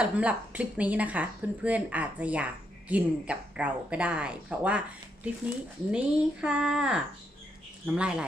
สำหรับคลิปนี้นะคะ เพื่อนๆอาจจะอยากกินกับเราก็ได้ เพราะว่าคลิปนี้นี่ค่ะ น้ำลายไหล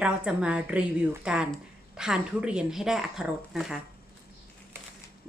เราจะมารีวิวการทานทุเรียนให้ได้อัตรสนะคะ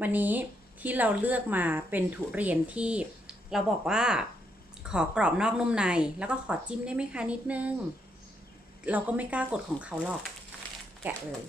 วันนี้ที่เราเลือกมาเป็นทุเรียนที่เราบอกว่าขอกรอบนอกนุ่มใน แล้วก็ขอจิ้มได้ไหมคะนิดนึง เราก็ไม่กล้ากดของเขาหรอก แกะเลย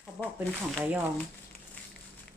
เขาบอกเป็นของระยอง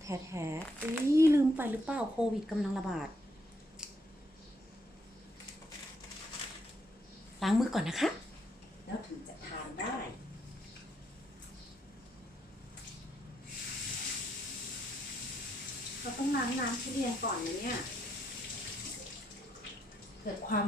แท้ๆอุ้ยลืมไปหรือเปล่าโควิดกำลังระบาด ล้างมือก่อนนะคะ แล้วถึงจะทานได้ เราต้องล้างน้ำทุเรียนก่อนนะเนี่ย เกิดความ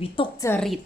วิตกจริต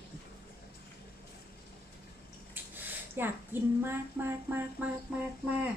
อยากกินมากมากมากมากมากมาก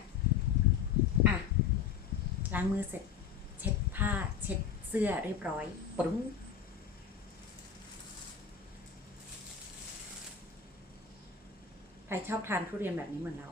อะ ล้างมือเสร็จ เช็ดผ้า เช็ดเสื้อเรียบร้อยปรุ้งใครชอบทานทุเรียนแบบนี้เหมือนเรา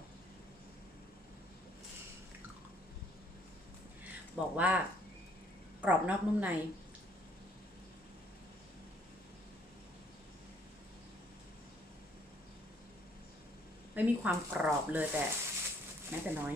บอกว่ากรอบนอกนุ่มในไม่มีความกรอบเลยแต่แม้แต่น้อย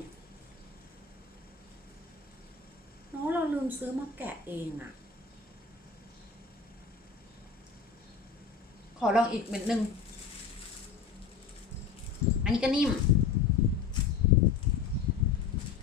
น้องเราลืมซื้อมาแกะเองอะขอลองอีกเม็ดหนึ่ง อันนี้ก็นิ่ม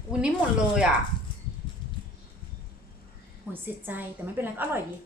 อุ้ยนิ่มหมดเลยอะโหยเสียใจแต่ไม่เป็นไรก็อร่อยดี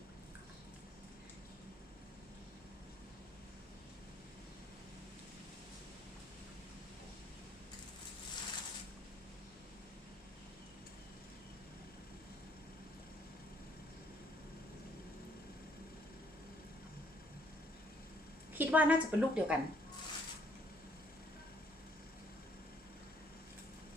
คิดว่าน่าจะเป็นลูกเดียวกัน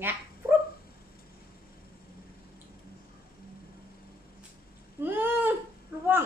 แงะปุ๊บอืมร่วง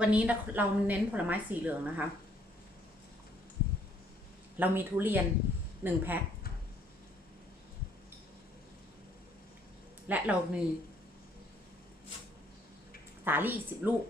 วันนี้เราเน้นผลไม้สีเหลืองนะคะ เรามีทุเรียน หนึ่งแพ็คและเรามีสาลี่อีกสิบลูก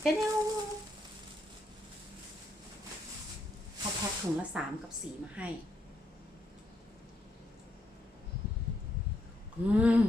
เดี๋ยวเขาแพ็คถุงละสามกับสี่มาให้ อืม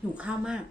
หิวข้าวมาก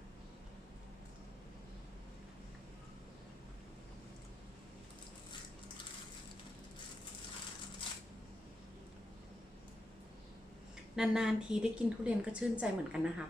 นานๆทีได้กินทุเรียนก็ชื่นใจเหมือนกันนะคะ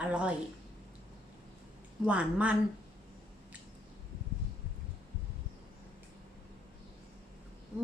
อร่อย หวานมัน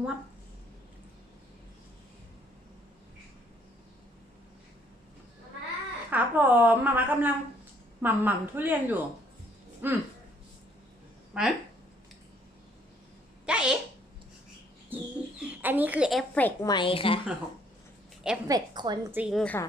วับ ครับผมมามากำลัง หม่ำหม่ำทุเรียนอยู่ อืมไหมจ้าเอ๋อันนี้คือเอฟเฟกต์ใหม่ค่ะ เอฟเฟกต์คนจริงค่ะ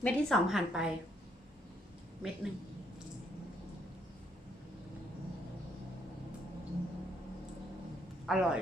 เม็ดที่สองผ่านไป เม็ดหนึ่ง อร่อย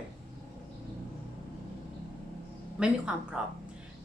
ไม่มีความกรอบ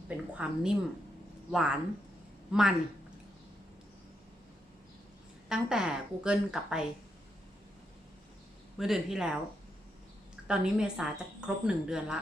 เป็นความนิ่ม หวาน มัน ตั้งแต่ Google กลับไป เมื่อเดือนที่แล้ว ตอนนี้เมษาจะครบหนึ่งเดือนละ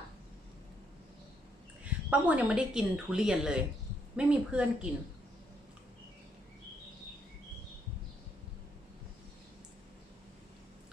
ป้ามวลยังไม่ได้กินทุเรียนเลย ไม่มีเพื่อนกิน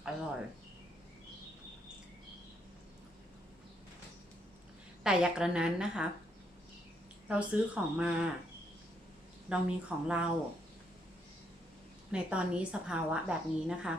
อร่อย แต่อย่ากกระนั้นนะคะ เราซื้อของมา เรามีของเรา ในตอนนี้สภาวะแบบนี้นะคะ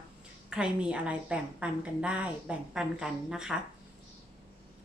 ใครมีอะไรแบ่งปันกันได้ แบ่งปันกันนะคะ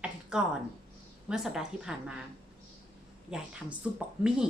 อาทิตย์ก่อนเมื่อสัปดาห์ที่ผ่านมายายทำซุปปักมี่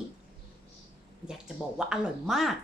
อยากจะบอกว่าอร่อยมาก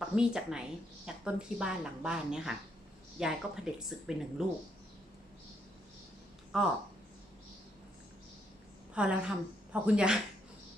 ปักมี่จากไหน จากต้นที่บ้านหลังบ้านเนี่ยค่ะ ยายก็เผด็จศึกไปหนึ่งลูกก็ พอเราทำพอคุณยาย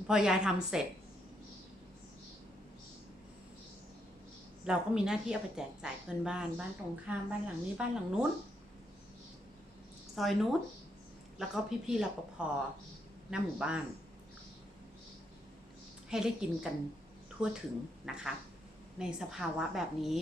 พอยายทำเสร็จ เราก็มีหน้าที่เอาไปแจกจ่ายเพื่อนบ้านบ้านตรงข้ามบ้านหลังนี้บ้านหลังนู้น ซอยนู้นแล้วก็พี่ๆรปภหน้าหมู่บ้าน ให้ได้กินกันทั่วถึงนะคะ ในสภาวะแบบนี้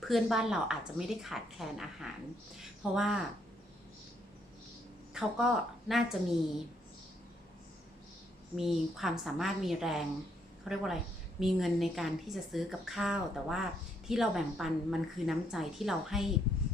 เพื่อนบ้านเราอาจจะไม่ได้ขาดแคลนอาหาร เพราะว่า เขาก็น่าจะมี มีความสามารถมีแรงเขาเรียกว่าอะไร มีเงินในการที่จะซื้อกับข้าว แต่ว่าที่เราแบ่งปันมันคือน้ำใจที่เราให้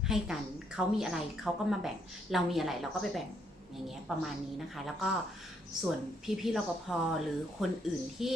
ให้กันเขามีอะไรเขาก็มาแบ่ง เรามีอะไรเราก็ไปแบ่งอย่างเงี้ยประมาณนี้นะคะ แล้วก็ส่วนพี่ๆรปภหรือคนอื่นที่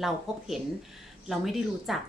เราพบเห็น เราไม่ได้รู้จัก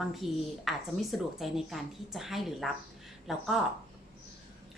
บางทีอาจจะไม่สะดวกใจในการที่จะให้หรือรับเราก็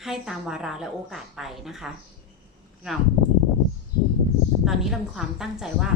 ให้ตามวาระและโอกาสไปนะคะเราตอนนี้เรามีความตั้งใจว่า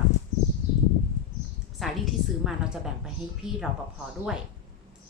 สาลี่ที่ซื้อมาเราจะแบ่งไปให้พี่รปภด้วย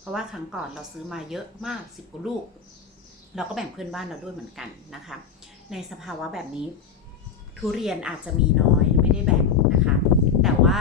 เพราะว่าครั้งก่อนเราซื้อมาเยอะมากสิบกว่าลูก เราก็แบ่งเพื่อนบ้านเราด้วยเหมือนกันนะคะ ในสภาวะแบบนี้ ทุเรียนอาจจะมีน้อยไม่ได้แบ่งนะคะ แต่ว่า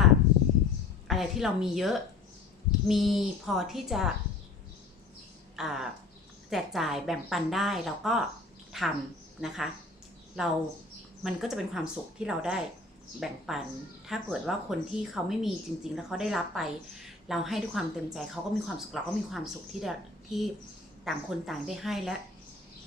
อะไรที่เรามีเยอะมีพอที่จะอ่า แจกจ่ายแบ่งปันได้เราก็ทำนะคะ เรา มันก็จะเป็นความสุขที่เราได้แบ่งปัน ถ้าเกิดว่าคนที่เขาไม่มีจริง ๆ แล้วเขาได้รับไป เราให้ด้วยความเต็มใจเขาก็มีความสุขเราก็มีความสุขที่ได้ที่ต่างคนต่างได้ให้และ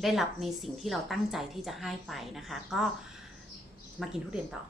ได้รับในสิ่งที่เราตั้งใจที่จะให้ไปนะคะ ก็มากินทุเรียนต่อ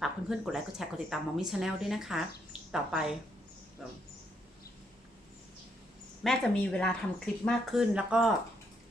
ฝากเพื่อนๆกดไลค์กดแชร์กดติดตามมอมมี่ชาแนลด้วยนะคะ ต่อไป แม่จะมีเวลาทำคลิปมากขึ้น แล้วก็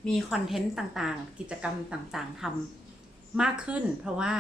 มีคอนเทนต์ต่างๆ กิจกรรมต่างๆทำมากขึ้น เพราะว่า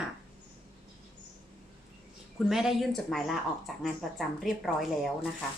คุณแม่ได้ยื่นจดหมายลาออกจากงานประจำเรียบร้อยแล้วนะคะ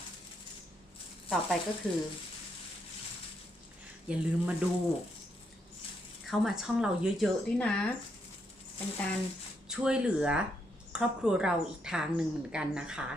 ต่อไปก็คือ อย่าลืมมาดู เข้ามาช่องเราเยอะๆด้วยนะ เป็นการช่วยเหลือครอบครัวเราอีกทางหนึ่งเหมือนกันนะคะ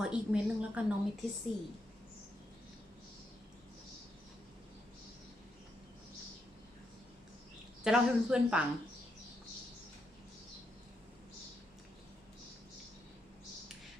ออีกเม็ดหนึ่งแล้วกันน้องเม็ดที่สี่จะเล่าให้เพื่อนๆฟัง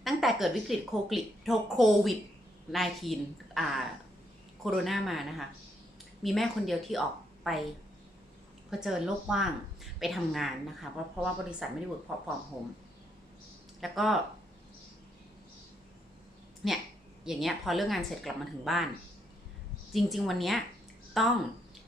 ตั้งแต่เกิดวิกฤตโควิดโควิด -19 อ่า โคโรนามานะคะ มีแม่คนเดียวที่ออกไปเผชิญโลกว่างไปทำงานนะคะ เพราะเพราะว่าบริษัทไม่ได้ work from home แล้วก็ อย่างเงี้ยพอเลิกงานเสร็จกลับมาถึงบ้าน จริง ๆ วันเนี้ยต้อง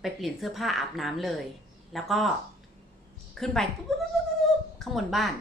ไปเปลี่ยนเสื้อผ้าอาบน้ำเลย แล้วก็ขึ้นไปปุ๊บข้างบนบ้าน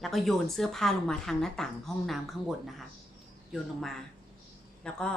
แล้วก็โยนเสื้อผ้าลงมาทางหน้าต่างห้องน้ำข้างบนนะคะ โยนลงมา แล้วก็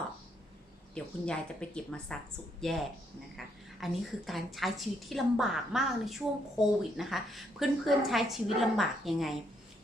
เดี๋ยวคุณยายจะไปเก็บมาซักสุดแย่นะคะ อันนี้คือการใช้ชีวิตที่ลำบากมากในช่วงโควิดนะคะ เพื่อนๆใช้ชีวิตลำบากยังไง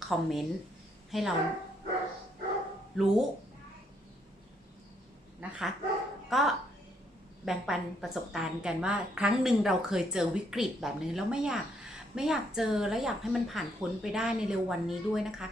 คอมเมนต์ให้เรา รู้นะคะ ก็แบ่งปันประสบการณ์กันว่า ครั้งหนึ่งเราเคยเจอวิกฤตแบบนี้แล้วไม่อยากไม่อยากเจอแล้วอยากให้มันผ่านพ้นไปได้ในเร็ววันนี้ด้วยนะคะ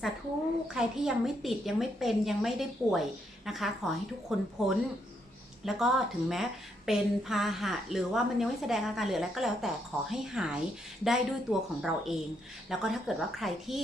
สาธุใครที่ยังไม่ติดยังไม่เป็นยังไม่ได้ป่วยนะคะ ขอให้ทุกคนพ้น แล้วก็ถึงแม้เป็นพาหะ หรือว่ามันยังไม่แสดงอาการหรืออะไรก็แล้วแต่ขอให้หายได้ด้วยตัวของเราเอง แล้วก็ถ้าเกิดว่าใครที่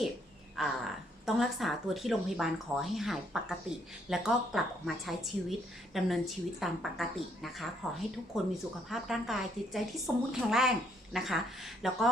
อ่า ต้องรักษาตัวที่โรงพยาบาลขอให้หายปกติ แล้วก็กลับออกมาใช้ชีวิตดำเนินชีวิตตามปกตินะคะ ขอให้ทุกคนมีสุขภาพร่างกายจิตใจที่สมบูรณ์แข็งแรงนะคะ แล้วก็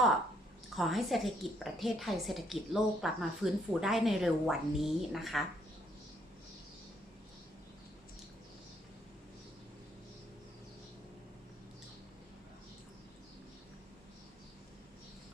ขอให้เศรษฐกิจประเทศไทยเศรษฐกิจโลกกลับมาฟื้นฟูได้ในเร็ววันนี้นะคะ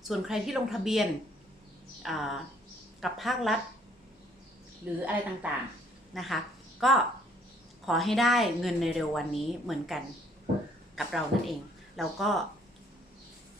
ส่วนใครที่ลงทะเบียนอ่า กับภาครัฐ หรืออะไรต่างๆนะคะ ก็ขอให้ได้เงินในเร็ววันนี้เหมือนกันกับเรานั่นเอง เราก็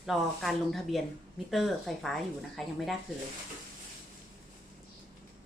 รอการลงทะเบียนมิเตอร์ไฟฟ้าอยู่นะคะ ยังไม่ได้คืนเลย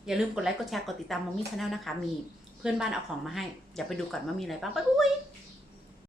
อย่าลืมกดไลค์กดแชร์กดติดตามมอมมี่ชาแนลนะคะ มีเพื่อนบ้านเอาของมาให้เดี๋ยวไปดูก่อนว่ามีอะไรบ้างไปบุ้ย